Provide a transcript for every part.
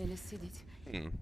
Элис, сидеть. М.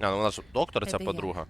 А, ну вона ж доктор, ця Це я. подруга.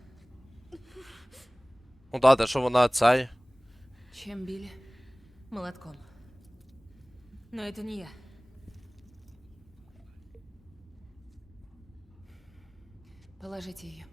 Ну да, те, що вона цей. Чем били? Молотком. Но это не я. Положите ее.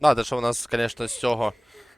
Да, те, що вона, звісно, з цього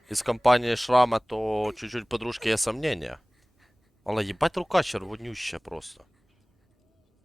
із компанії Шрама, то чуть-чуть подружки є сомнення. Але їбать рука червонюща просто.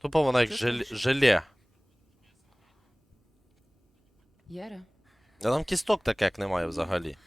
Тупо вона як желе. желе. Яра, А там кісток таке як немає взагалі.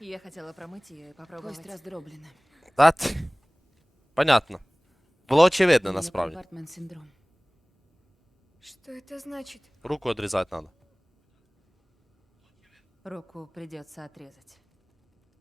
Я хотела промыть ее и попробовать. кость раздроблена. Та т- Понятно. Було очевидно У неё насправді. компартмент синдром. Что это значит? Руку відрізати треба. Руку придется отрезать.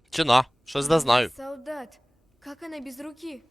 Чи на? Щось да знаю. Солдат. Как она без руки?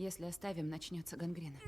Если оставим, начнется гангрена.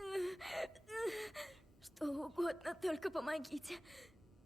Что угодно, только помогите.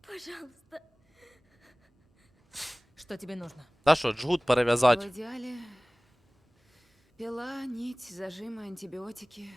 Пожалуйста. Что тебе нужно? Та що, джгут В перев'язати. идеале пила, нить, зажимы, антибиотики.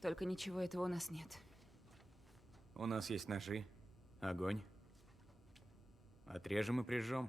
Только ничего этого у нас нет. У нас есть ножи, огонь. Отрежем и прижжем.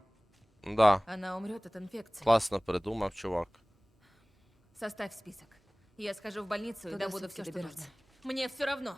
Да, Она умрет от инфекции. класно придумав, чувак. Составь список. Я схожу в больницу и Туда добуду сутки все, что добираться. нужно. Мне все равно.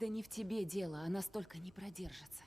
Да не в тебе дело, она столько не продержится.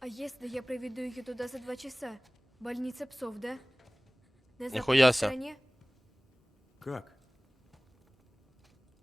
А если я проведу ее туда за два часа? Больница псов, да? На Нихуя западной себе. стороне Как?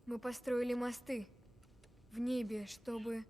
мы построили мосты в небе, чтобы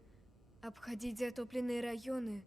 обходить затопленные районы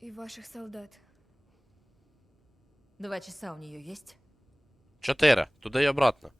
и ваших солдат. Два часа у нее есть? Чотири. Туди і обратно.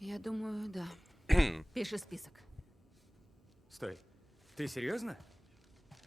Я думаю, да. Пиши список. Стой. Ты серьезно?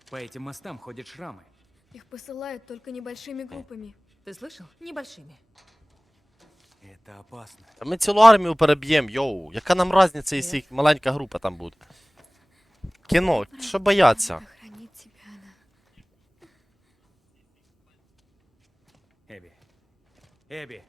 По этим мостам ходят шрамы. Их посылают только небольшими группами. Ты слышал? Небольшими. Это опасно. Та ми цілу армію переб'ємо, йоу. Яка нам різниця, якщо їх маленька група там буде? Кіно, що бояться? Охранит тебя она. Эбби. Эбби.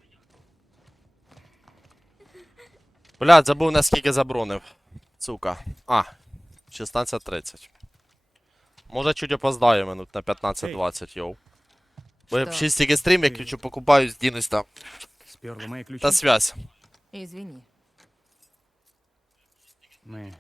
Блядь, забув наскільки забронив. Сука. А, 16.30. Може чуть опоздаю минут на 15-20, йоу. Бо я в Що? 6 тільки стрім, я ключу покупаю, здінусь там. Сперла мои ключи. Та связь. Извини. Мы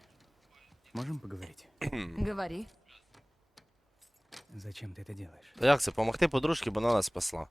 можем поговорить? Говори. Зачем ты это делаешь? Та як це, помогти подружці, бо вона нас спасла.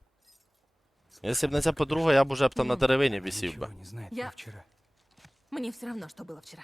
Якщо б не ця подруга, я б уже б там на деревині Она висів би. ничего не знает Я- про вчера. Мне все равно, что было вчера.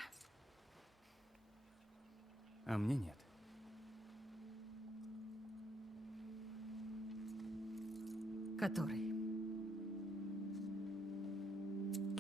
А мне нет. Который?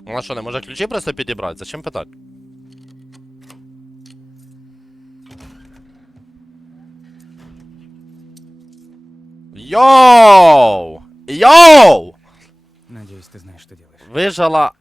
Вона що, не може ключі просто підібрати? Зачем питати? Йоу! Йоу! Надеюсь, ты знаешь, что делаешь. Вижала.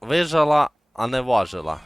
Вижала, а не важила.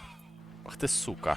Ах ти сука.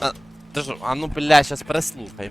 А, ти а ну бля, щас переслухай.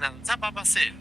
на. Це баба Силь.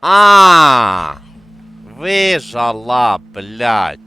А, вижала, блядь.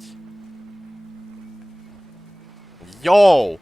Йоу!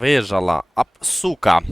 Вижала. Ап, сука.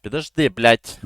Підожди, блядь.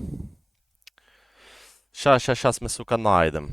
Ща, ща, щас ми, сука, найдем.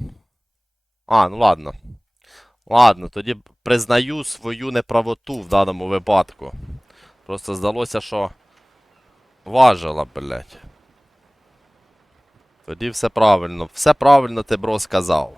А, ну ладно. Ладно, тоді признаю свою неправоту в даному випадку. Просто здалося, що важила, блядь. Тоді все правильно. Все правильно ти, бро, сказав.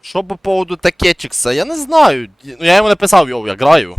Що по поводу Такетчикса, я не знаю. Ну я йому не писав, йоу, я граю.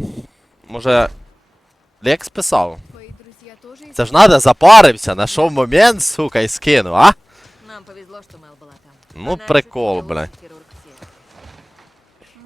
Може. Лекс писав. Твои друзья тоже из- Це ж надо запарився, знайшов момент, сука, і скинув, а? Нам повезло, что Мел была там. Ну, Она прикол, офигел блядь. хирург всех.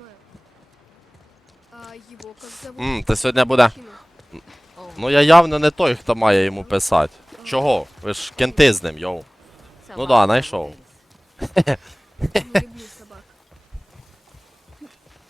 Мэр. А его как зовут? Ммм, ти сьогодні буде. Мужчину. О, Ну я явно не той, хто має йому писати. Чого? Ви ж кенти з ним, йоу. собаку да, нашел. зовут Элис. Не люблю собак.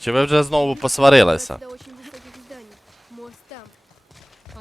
Чи ви вже знову посварилися?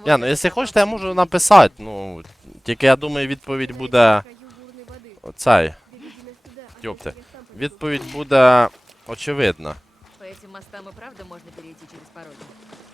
Я, ну это якщо попал хочете, я в можу ситуацию. написати. Ну, тільки я думаю, відповідь буде На краю бурной воды. оцей. Доведи нас туда, а Ёпта. дальше я сам повезу. Відповідь буде очевидна. По этим мостам и правда можно перейти через пороги.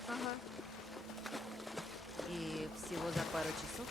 Ага, И всего за пару часов?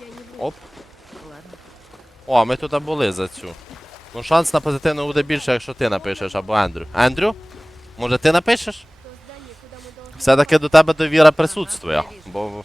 я не буду. Оп. Ладно. О, а ми тут були за цю. Ну, шанс на позитивну буде більше, якщо ти напишеш або Ендрю. Ендрю? Може ти напишеш? Все-таки до тебе довіра присутствує. я вижу. Бо.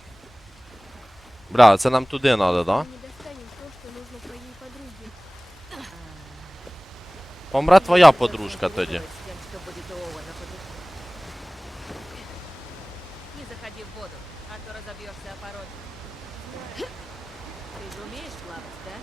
Бля, це нам туди треба, да? Мы не достанем то, что нужно твоей подруге. Помре твоя Придется подружка тоді. выбрать с тем, что будет у Оуэна под рукой. Не заходи в воду, а то разобьешься о пороге. Ты же умеешь плавать, да?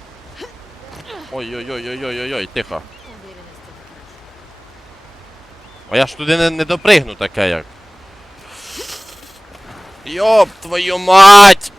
Ой-ой-ой-ой-ой-ой, тихо. Уверенности на крыше. А я ж туди не, не допригну таке як. Йоп, твою мать!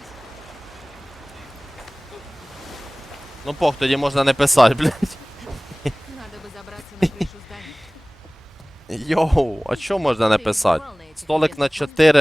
Ну пох, тоді можна не писати, блядь. Надо бы забраться на крышу здания. Йоу, а що можна не Ты писати? бывал на этих Столик на местах? 4.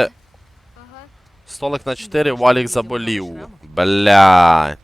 Ага, Столик на 4, валік заболів. Бля.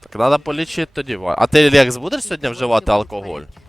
Так треба полічити тоді. Ва- А ти, Лекс, будеш сьогодні Всё вживати будет в алкоголь? порядке.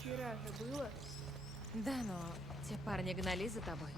вчера же было. Да, но те парни гнали за тобой.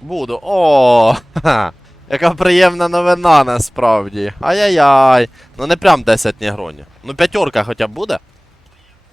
Буду. О! ха-ха. Яка приємна новина насправді. Ай-яй-яй. Ну не прям 10 негроні. Ну п'ятерка хоча б буде.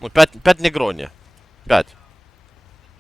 Ну 5, 5 негроні. 5.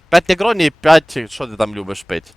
5 негроні і 5. Що ти там любиш пити?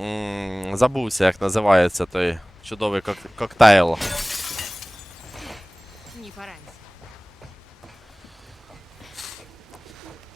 м забувся, як називається той чудовий кок- коктейл.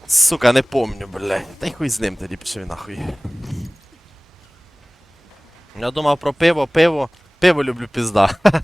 Сука, не помню, блядь. Та й хуй з ним тоді пішов нахуй. Я думав про пиво, пиво. Пиво люблю пізда.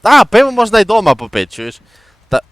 Та, пиво можна й дома попити, чуєш? Та.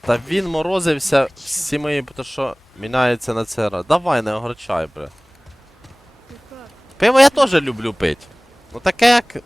Та він морозився всі мої, тому що міняється на це раз. Давай, не огорчай, бля. Пиво я теж люблю пити. Ну таке як.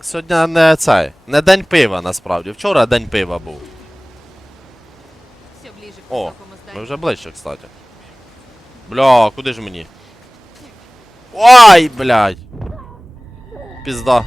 Сьогодні не цей. Не день пива насправді. Вчора день пива був. Все ближе О. Ми вже ближче, кстати. Бля, куди ж мені? Ой, блядь! Пізда.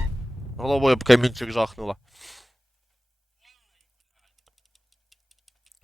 Головою об камінчик жахнула.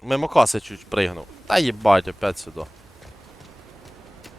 Мимо каси чуть пригнув. Та їбать, опять сюди.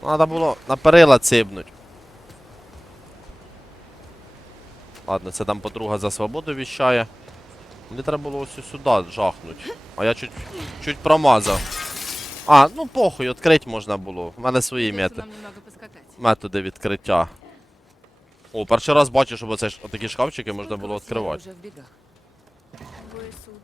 Надо було на перила цибнуть. Ладно, це там подруга за свободу віщає. Мені треба було ось сюди жахнуть. А я чуть, чуть промазав. А, ну похуй, відкрити можна було. У мене свої мети, поскакать. методи відкриття. О, перший раз бачу, щоб оце ж отакі шкафчики можна було відкривати.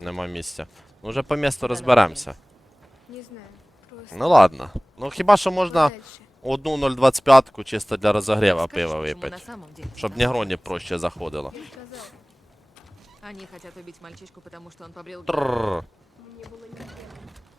Нема місця. Ну вже по місту розберемося. Не знаю. Просто. Ну ладно. Ну хіба що можна одну 0,25 чисто для розогріва пива випити. Щоб тебя негроні проще заходило. Они хотят убить мальчишку, потому что он побрил... Трррр. мне было неприятно.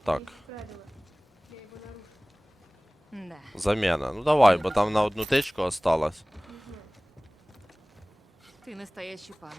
Так, заміна. Ну давай, бо там на одну тичку осталось. Не настоящий панк.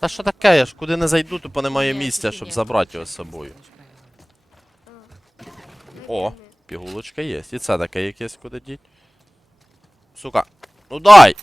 Та що таке, я ж куди не зайду, тупо немає місця, щоб забрати його з собою. О, пігулочка є. І це таке якесь куди діть. Сука. Ну дай!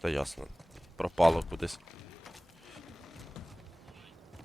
Та ясно. Пропало кудись.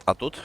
А тут?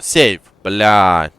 Сейф, блядь.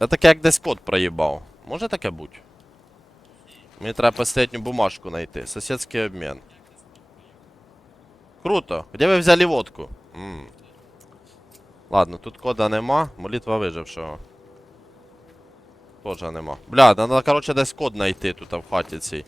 Я таке як десь код проїбав. Може таке бути? Мені треба останню бумажку знайти. Сусідський обмін. Круто. Де ви взяли водку? М. Ладно, тут кода нема. Молитва вижившого. Тоже нема. Бля, треба, короче, десь код знайти тут в хаті цій.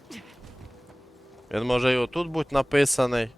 Він може і отут бути написаний.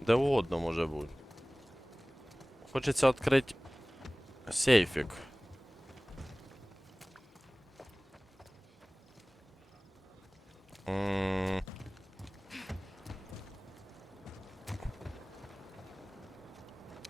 Де угодно може бути. Хочеться відкрити сейфік. М.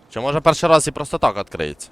Чи може перший раз і просто так відкриється?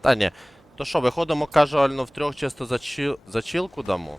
Та ні. То що, виходимо кажуально втрьох чисто зачілку дамо?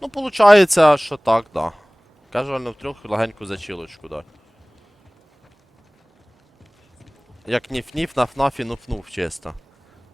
Ну, получається, що так, да. Кажуально втрьох легеньку зачілочку, да. Як ніф-ніф, наф-наф і нуф-нуф чисто.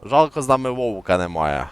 Жалко з нами вовка немає.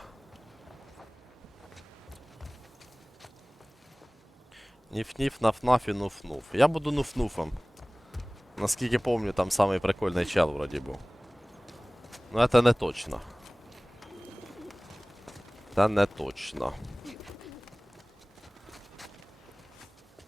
Ніф-ніф, наф-наф і нуф-нуф. Я буду нуф-нуфом. Наскільки помню, там самий прикольний чел вроді був. Ну, це не точно. Це не точно.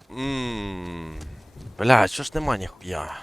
Ммм. Бля, що ж нема ніхуя?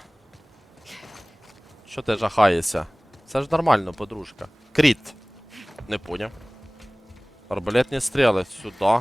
Що ти жахаєшся? Це ж нормально, подружка. Кріт. Не поняв. Арбалетні стріли сюди.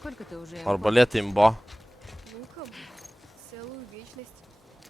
Сколько ты уже... Арбалет імба. Ну-ка, целую вечность.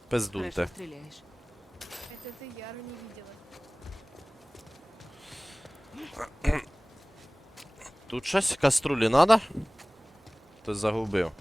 Пиздуйте. хорошо стреляешь? Это ты Яру не видела. Тут щось каструлі надо? Хтось загубив.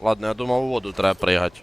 Ладно, я думав, у воду треба пригати.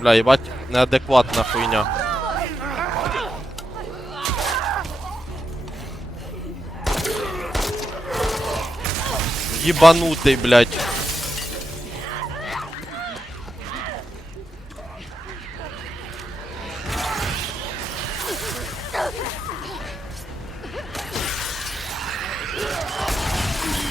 Бля, їбать, неадекватна хуйня. Єбанутий, блядь.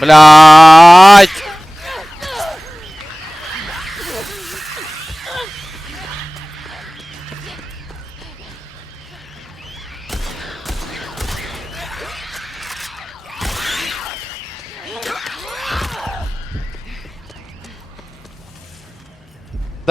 Блядь!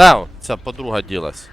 Де ця подруга ділась?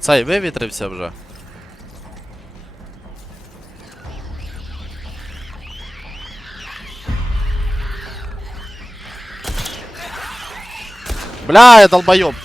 Цей вивітрився вже. Бля, я долбоёб.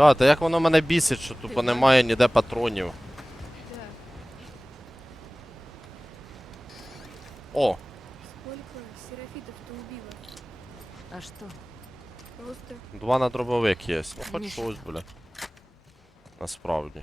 Бля, та як воно мене бісить, що тупо немає ніде патронів. О, сколько серафитов ты убила? А что? Просто два на дробовик є. Ну хоч Ніж. щось, бля. Насправді.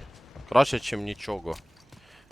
Краще, чим нічого.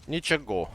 Нічого.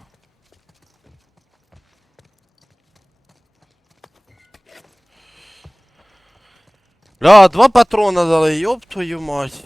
Бля, два патрона дали, ёб твою мать.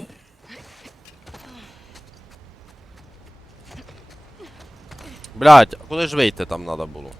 Блядь, а куди ж вийти там надо було?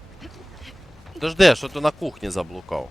Подожди, що ти на кухні заблукав?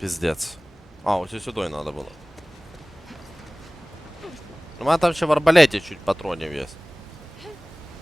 Піздець. А, ось сюди надо було. У мене там ще в арбалеті чуть патронів є.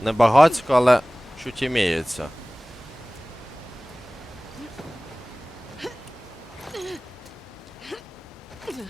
Не багацько, але чуть імеється.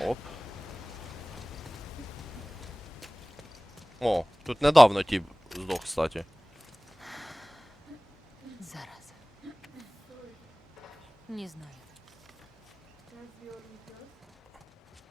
Оп. О, тут недавно тип здох, кстати. Зараза. Не знаю.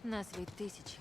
Нас ведь тысячи.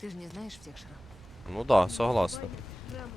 Ты же не знаешь всех шрамов. Ну да, согласен. шрамами.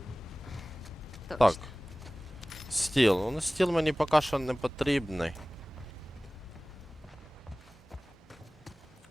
Так. Стіл. Ну, стіл мені поки що не потрібний.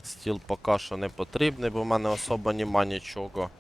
Стіл поки що не потрібний, бо в мене особо нема нічого.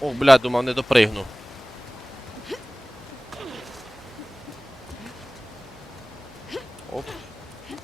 О, бля, думав, не допригну. Оп,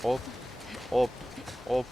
оп, оп, оп.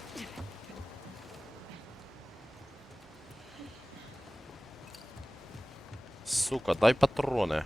Сука, дай патрони.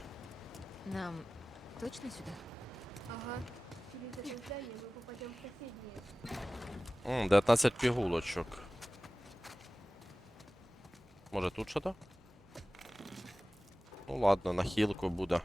Нам точно сюда? Ага. Через это здание мы попадем в соседнее. М, 19 пігулочок. Може тут що-то? Ну ладно, на хілку буде.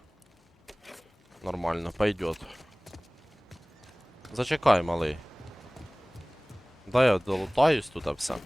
Нормально, пойдет. Зачекай, малий. Дай я долутаюсь тут все.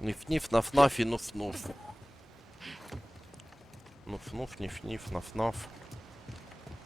Ніф-ніф, наф-наф і нуф-нуф. Нуф-нуф, ніф-ніф, наф-наф.